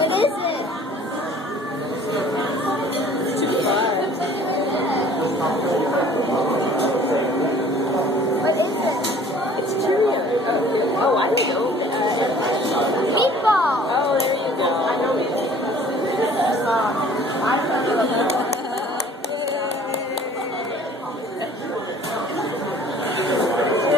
我也是。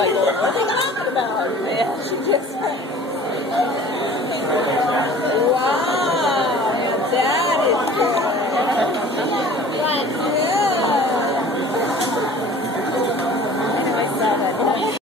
like, what are they talking about? And she just